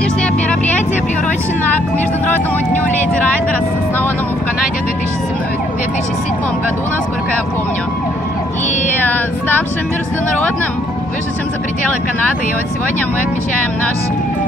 Сегодняшнее мероприятие приурочено к Международному дню Леди Райдера, основанному в Канаде в 2007, 2007 году, насколько я помню, и э, ставшим международным, вышедшим за пределы Канады. И вот сегодня мы отмечаем наш,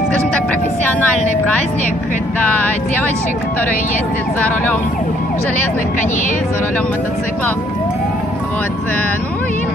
скажем так, профессиональный праздник. Это девочек, которые ездят за рулем железных коней, за рулем мотоциклов. Вот, э, ну и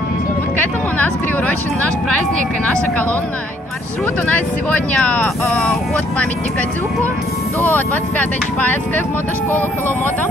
нас приурочен наш праздник и наша колонна. Маршрут у нас сегодня э, от памятника Дюку до 25-й Чапаевской в мотошколу Hello Moto.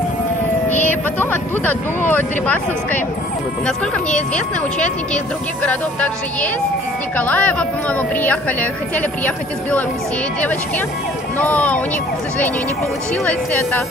И потом оттуда до Дерибасовской. Насколько мне известно, участники из других городов также есть. Из Николаева, по-моему, приехали. Хотели приехать из Белоруссии девочки, но у них, к сожалению, не получилось это.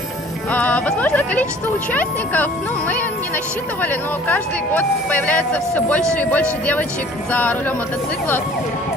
А, возможно, количество участников, ну, мы не насчитывали, но каждый год появляется все больше и больше девочек за рулем мотоциклов.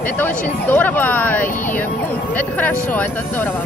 Это очень здорово и ну, это хорошо, это здорово.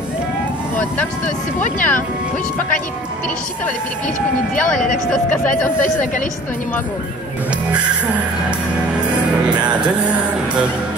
Вот, так что сегодня мы еще пока не пересчитывали, перекличку не делали, так что сказать вам точное количество не могу. Медленно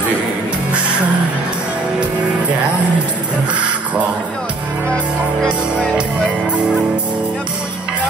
дыша перед прыжком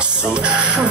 Слышу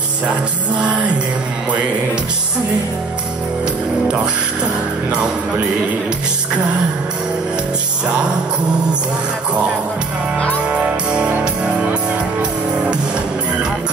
все твои мысли То, что нам близко Вся кувырком. Как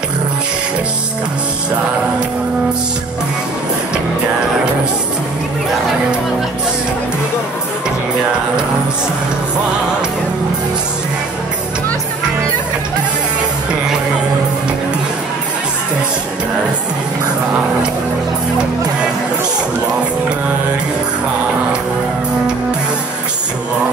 проще сказать Не растерять Не разобрать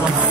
one.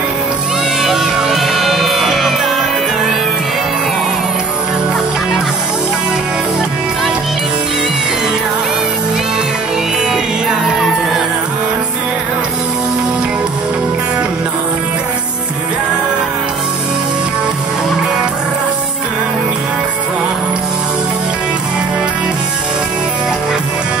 Bye.